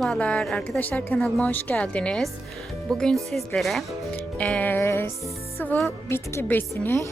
Merhabalar arkadaşlar kanalıma hoş geldiniz. Bugün sizlere eee, sıvı bitki besini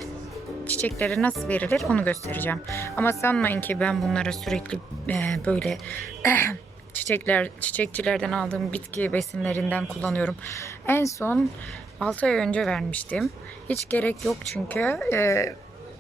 çiçeklere nasıl verilir onu göstereceğim. Ama sanmayın ki ben bunlara sürekli eee, böyle çiçekler çiçekçilerden aldığım bitki besinlerinden kullanıyorum. En son 6 ay önce vermiştim. Hiç gerek yok çünkü eee,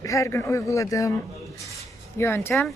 her gün uyguladığım yöntem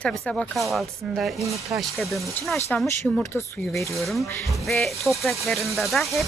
Tabi sabah kahvaltısında yumurta haşladığım için haşlanmış yumurta suyu veriyorum. Ve topraklarında da hep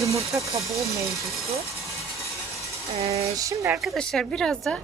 yumurta kabuğu mevcutu. Ee, şimdi arkadaşlar biraz da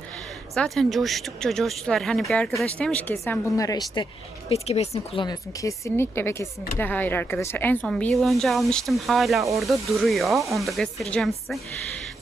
zaten coştukça coştular. Hani bir arkadaş demiş ki sen bunlara işte bitki besini kullanıyorsun. Kesinlikle ve kesinlikle hayır arkadaşlar. En son bir yıl önce almıştım. Hala orada duruyor. Onu da göstereceğim size.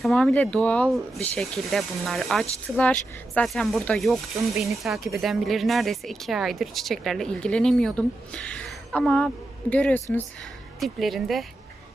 Tamamıyla doğal bir şekilde bunlar açtılar. Zaten burada yoktum. Beni takip eden bilir. Neredeyse iki aydır çiçeklerle ilgilenemiyordum. Ama görüyorsunuz diplerinde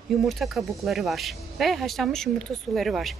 yumurta kabukları var ve haşlanmış yumurta suları var.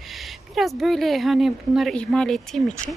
Biraz böyle hani bunları ihmal ettiğim için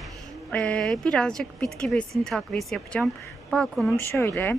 eee, birazcık bitki besini takviyesi yapacağım. Balkonum şöyle.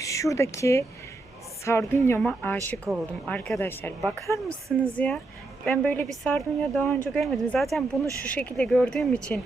Şuradaki sardunyama aşık oldum arkadaşlar. Bakar mısınız ya? Ben böyle bir sardunya daha önce görmedim. Zaten bunu şu şekilde gördüğüm için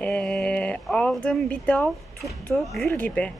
eee aldığım bir dal tuttu gül gibi.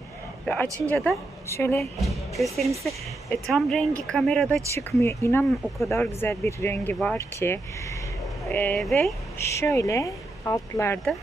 Ve açınca da şöyle göstereyim size. E, tam rengi kamerada çıkmıyor. İnanın o kadar güzel bir rengi var ki. E, ve şöyle altlarda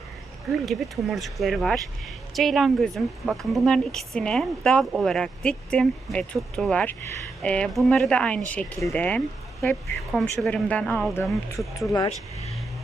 gül gibi tomurcukları var. Ceylan gözüm. Bakın bunların ikisini dal olarak diktim ve tuttular. E, bunları da aynı şekilde hep komşularımdan aldım, tuttular.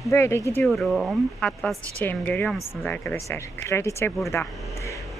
Böyle gidiyorum. Atlas çiçeğimi görüyor musunuz arkadaşlar? Kraliçe burada.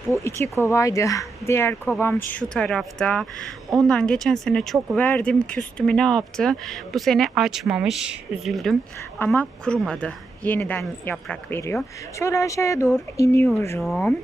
Bu iki kovaydı. Diğer kovam şu tarafta. Ondan geçen sene çok verdim. Küstümü ne yaptı? Bu sene açmamış. Üzüldüm. Ama kurumadı. Yeniden yaprak veriyor. Şöyle aşağıya doğru iniyorum.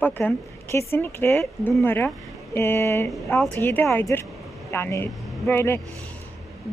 Bakın kesinlikle bunlara e, 6-7 aydır yani böyle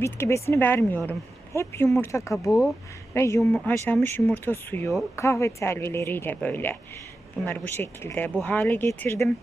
bitki besini vermiyorum. Hep yumurta kabuğu ve yum haşlanmış yumurta suyu, kahve telveleriyle böyle. Bunları bu şekilde bu hale getirdim.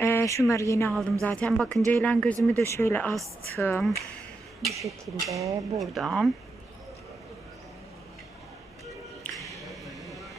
Ee, şunları yeni aldım zaten. Bakın ceylan gözümü de şöyle astım. Bu şekilde buradan.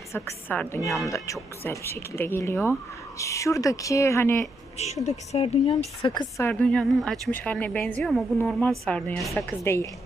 Sakız sardunyam da çok güzel bir şekilde geliyor. Şuradaki hani şuradaki sardunyam sakız sardunyanın açmış haline benziyor ama bu normal sardunya sakız değil.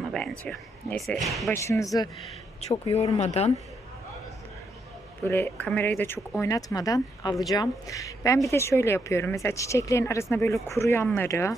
Ona benziyor. Neyse başınızı çok yormadan böyle kamerayı da çok oynatmadan alacağım. Ben bir de şöyle yapıyorum. Mesela çiçeklerin arasında böyle kuruyanları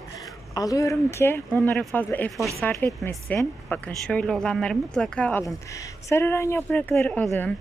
alıyorum ki onlara fazla efor sarf etmesin. Bakın şöyle olanları mutlaka alın. Sarıran yaprakları alın.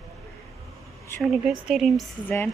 Şöyle göstereyim size.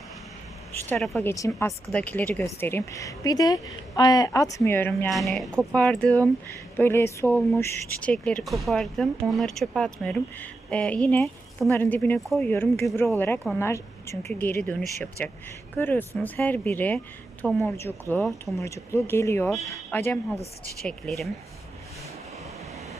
Şu tarafa geçeyim. Askıdakileri göstereyim. Bir de e, atmıyorum yani. Kopardığım böyle solmuş çiçekleri kopardım. Onları çöpe atmıyorum. E, yine bunların dibine koyuyorum. Gübre olarak onlar çünkü geri dönüş yapacak. Görüyorsunuz her biri tomurcuklu, tomurcuklu geliyor. Acem halısı çiçeklerim.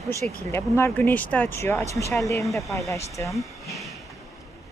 Bu şekilde. Bunlar güneşte açıyor. Açmış hallerini de paylaştım.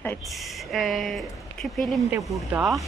Evet. E, küpelim de burada.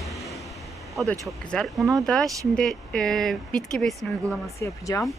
O da çok güzel. Ona da şimdi e, bitki besin uygulaması yapacağım.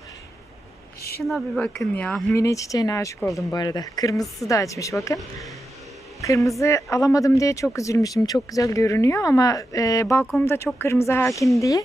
Şuna bir bakın ya. Mine çiçeğine aşık oldum bu arada. Kırmızısı da açmış bakın. Kırmızı alamadım diye çok üzülmüştüm. Çok güzel görünüyor ama e, balkonumda çok kırmızı hakim diye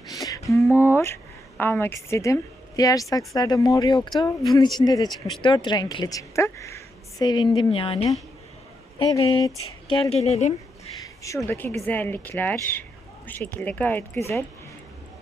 mor almak istedim. Diğer saksılarda mor yoktu. Bunun içinde de çıkmış. Dört renkli çıktı. Sevindim yani. Evet. Gel gelelim. Şuradaki güzellikler. Bu şekilde gayet güzel.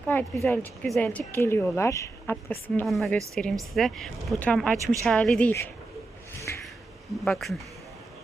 Gayet güzelcik güzelcik geliyorlar. Atlasımdan da göstereyim size. Bu tam açmış hali değil. Bakın.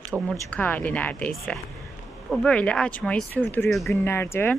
Tomurcuk hali neredeyse. Bu böyle açmayı sürdürüyor günlerce.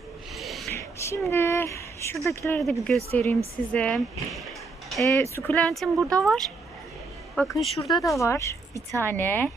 Şimdi şuradakileri de bir göstereyim size. Ee, sukulentim burada var. Bakın şurada da var bir tane.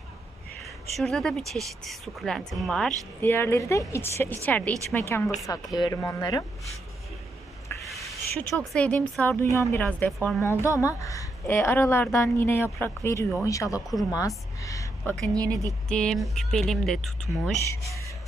Şurada da bir çeşit sukulentim var. Diğerleri de iç, içeride, iç mekanda saklıyorum onları. Şu çok sevdiğim sardunyam biraz deform oldu ama e, aralardan yine yaprak veriyor. İnşallah kurumaz. Bakın yeni diktim. Küpelim de tutmuş.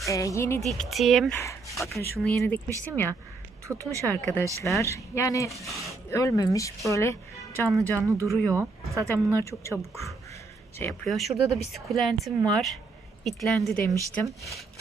E, yeni diktim. Bakın şunu yeni dikmiştim ya. tutmuş arkadaşlar. Yani ölmemiş böyle canlı canlı duruyor. Zaten bunlar çok çabuk şey yapıyor. Şurada da bir sukulentim var. Bitlendi demiştim.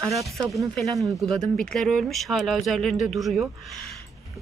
Arap sabunu falan uyguladım. Bitler ölmüş hala üzerlerinde duruyor.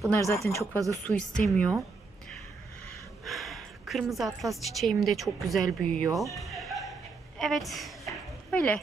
Bunlar zaten çok fazla su istemiyor. Kırmızı atlas çiçeğim de çok güzel büyüyor. Evet öyle.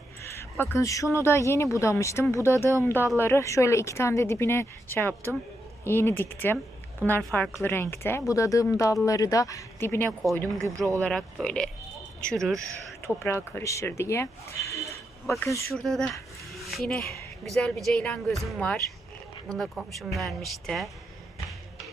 Bakın şunu da yeni budamıştım. Budadığım dalları şöyle iki tane de dibine şey yaptım. Yeni diktim. Bunlar farklı renkte. Budadığım dalları da dibine koydum. Gübre olarak böyle çürür, toprağa karışır diye. Bakın şurada da yine güzel bir ceylan gözüm var. Bunu da komşum vermişti.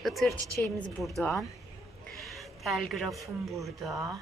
Itır çiçeğimiz burada. Telgrafım burada.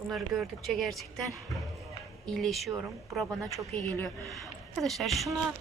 Bunları gördükçe gerçekten iyileşiyorum. Bura bana çok iyi geliyor. Arkadaşlar şunu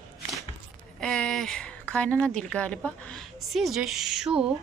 eee, kaynana dil galiba. Sizce şu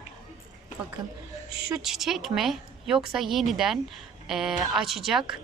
bakın şu çiçek mi yoksa yeniden eee, açacak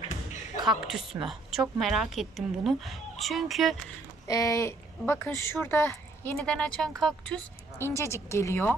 kaktüs mü? Çok merak ettim bunu. Çünkü eee, bakın şurada yeniden açan kaktüs incecik geliyor.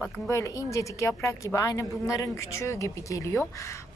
Bakın böyle incecik yaprak gibi aynı bunların küçüğü gibi geliyor.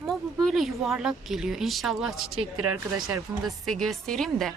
Ama bu böyle yuvarlak geliyor. İnşallah çiçektir arkadaşlar. Bunu da size göstereyim de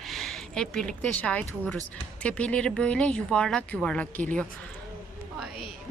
hep birlikte şahit oluruz. Tepeleri böyle yuvarlak yuvarlak geliyor.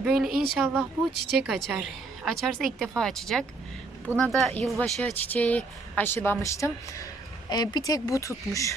Böyle inşallah bu çiçek açar. Açarsa ilk defa açacak. Buna da yılbaşı çiçeği aşılamıştım. Ee, bir tek bu tutmuş.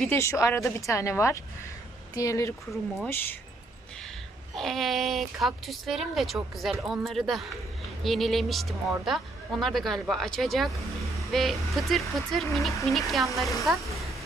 Bir de şu arada bir tane var. Diğerleri kurumuş. Ee, kaktüslerim de çok güzel. Onları da yenilemiştim orada. Onlar da galiba açacak. Ve pıtır pıtır minik minik yanlarından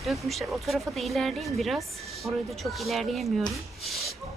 dökmüşler. O tarafa da ilerleyeyim biraz. Oraya da çok ilerleyemiyorum.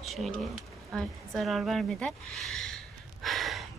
Şöyle zarar vermeden.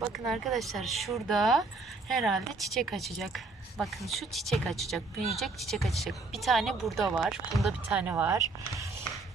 Bakın arkadaşlar şurada herhalde çiçek açacak. Bakın şu çiçek açacak. Büyüyecek çiçek açacak. Bir tane burada var. Bunda bir tane var.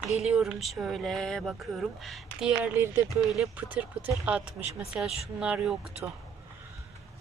Geliyorum şöyle bakıyorum. Diğerleri de böyle pıtır pıtır atmış. Mesela şunlar yoktu.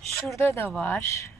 Şurada da var.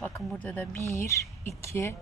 Bakın burada da bir, iki.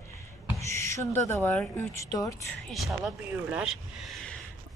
Şunda da var. Üç, dört. İnşallah büyürler.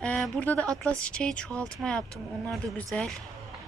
Ee, burada da atlas çiçeği çoğaltma yaptım. Onlar da güzel.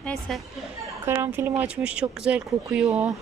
Neyse. Karanfilimi açmış. Çok güzel kokuyor.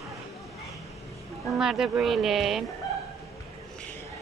Bunlar da böyle.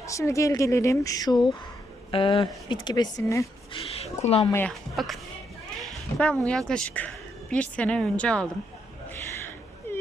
Şimdi gel gelelim şu e, bitki besini kullanmaya. Bakın ben bunu yaklaşık bir sene önce aldım.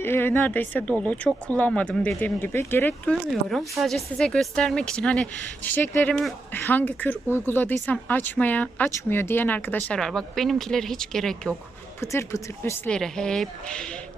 E, neredeyse dolu. Çok kullanmadım dediğim gibi. Gerek duymuyorum. Sadece size göstermek için hani çiçeklerim hangi kür uyguladıysam açmaya açmıyor diyen arkadaşlar var. Bak benimkileri hiç gerek yok. Pıtır pıtır üstleri hep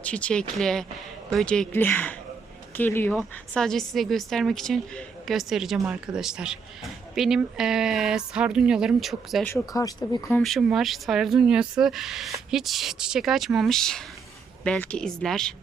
çiçekli, böcekli geliyor. Sadece size göstermek için göstereceğim arkadaşlar. Benim eee sardunyalarım çok güzel. Şu karşıda bir komşum var. Sardunyası hiç çiçek açmamış. Belki izler.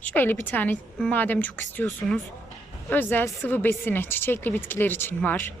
Şöyle bir tane madem çok istiyorsunuz özel sıvı besini çiçekli bitkiler için var.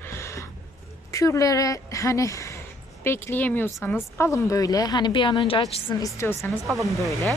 Kürlere hani bekleyemiyorsanız alın böyle. Hani bir an önce açsın istiyorsanız alın böyle.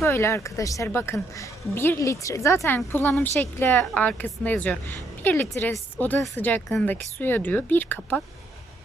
Böyle arkadaşlar bakın 1 litre zaten kullanım şekli arkasında yazıyor. 1 litre oda sıcaklığındaki suya diyor bir kapak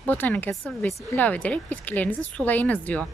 botanika sıvı besin ilave ederek bitkilerinizi sulayınız diyor.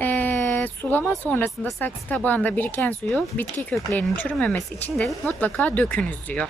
Ee, sulama sonrasında saksı tabağında biriken suyu bitki köklerinin çürümemesi için de mutlaka dökünüz diyor.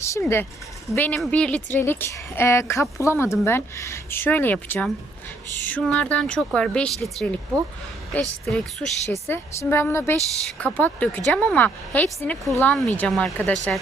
Şimdi benim 1 litrelik e, kap bulamadım ben. Şöyle yapacağım. Şunlardan çok var. 5 litrelik bu. 5 litrelik su şişesi. Şimdi ben buna 5 kapak dökeceğim ama hepsini kullanmayacağım arkadaşlar.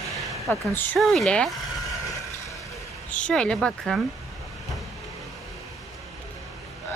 Bakın şöyle şöyle bakın.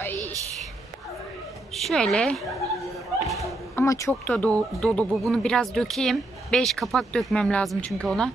Ay. Şöyle ama çok da do- dolu bu. Bunu biraz dökeyim. 5 kapak dökmem lazım çünkü ona.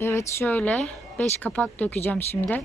Evet şöyle 5 kapak dökeceğim şimdi.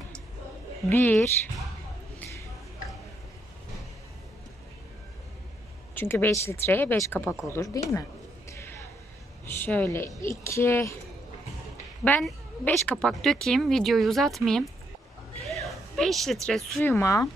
1 Çünkü 5 litreye 5 kapak olur değil mi? Şöyle 2 Ben 5 kapak dökeyim. Videoyu uzatmayayım. 5 litre suyuma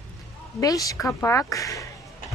5 kapak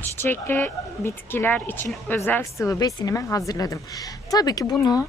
çiçekli bitkiler için özel sıvı besinimi hazırladım. Tabii ki bunu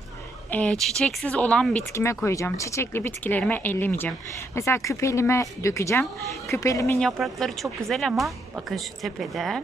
e, çiçeksiz olan bitkime koyacağım. Çiçekli bitkilerime ellemeyeceğim. Mesela küpelime dökeceğim. Küpelimin yaprakları çok güzel ama bakın şu tepede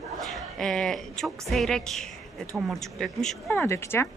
e, çok seyrek tomurcuk dökmüş. Ona dökeceğim.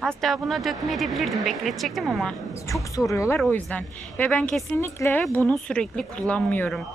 Hatta buna dökmeyebilirdim, bekletecektim ama çok soruyorlar o yüzden. Ve ben kesinlikle bunu sürekli kullanmıyorum.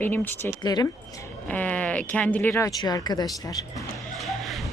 Benim çiçeklerim e, kendileri açıyor arkadaşlar.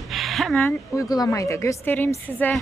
Hemen uygulamayı da göstereyim size.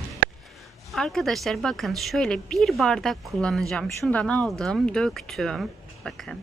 Arkadaşlar bakın şöyle bir bardak kullanacağım. Şundan aldım, döktüm. Bakın.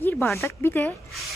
Bir bardak bir de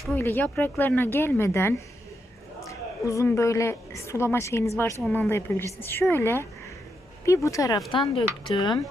böyle yapraklarına gelmeden uzun böyle sulama şeyiniz varsa ondan da yapabilirsiniz. Şöyle bir bu taraftan döktüm.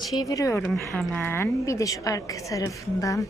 Çeviriyorum hemen. Bir de şu arka tarafından.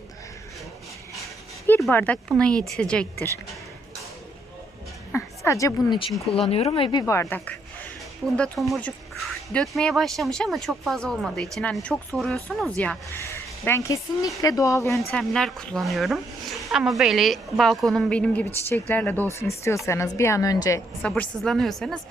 Bir bardak buna yetecektir. Sadece bunun için kullanıyorum ve bir bardak. Bunda tomurcuk dökmeye başlamış ama çok fazla olmadığı için hani çok soruyorsunuz ya. Ben kesinlikle doğal yöntemler kullanıyorum. Ama böyle balkonum benim gibi çiçeklerle dolsun istiyorsanız bir an önce sabırsızlanıyorsanız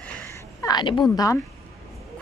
yani bundan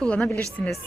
kullanabilirsiniz.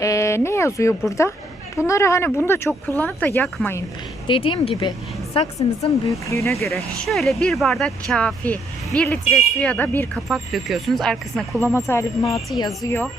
Ee, ne yazıyor burada? Bunları hani bunu da çok kullanıp da yakmayın. Dediğim gibi saksınızın büyüklüğüne göre şöyle bir bardak kafi. Bir litre suya da bir kapak döküyorsunuz. Arkasına kullanma talimatı yazıyor.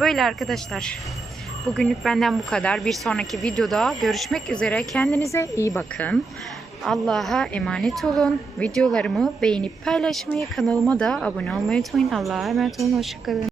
Böyle arkadaşlar. Bugünlük benden bu kadar. Bir sonraki videoda görüşmek üzere. Kendinize iyi bakın. Allah'a emanet olun. Videolarımı beğenip paylaşmayı, kanalıma da abone olmayı unutmayın. Allah'a emanet olun. Hoşçakalın.